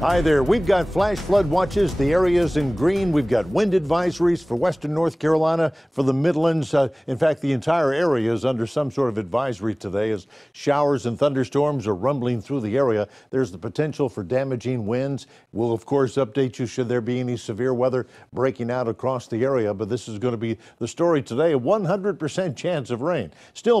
Hi there. We've got flash flood watches. The areas in green. We've got wind advisories for western North Carolina, for the Midlands. Uh, in fact, the entire area is under some sort of advisory today as showers and thunderstorms are rumbling through the area. There's the potential for damaging winds. We'll, of course, update you should there be any severe weather breaking out across the area. But this is going to be the story today a 100% chance of rain. Still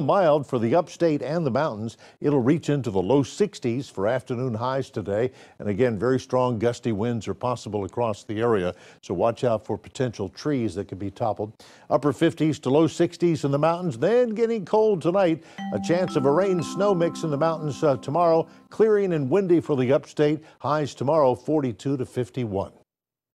mild for the upstate and the mountains. It'll reach into the low 60s for afternoon highs today. And again, very strong gusty winds are possible across the area, so watch out for potential trees that could be toppled. Upper 50s to low 60s in the mountains, then getting cold tonight. A chance of a rain snow mix in the mountains uh, tomorrow, clearing and windy for the upstate. Highs tomorrow 42 to 51.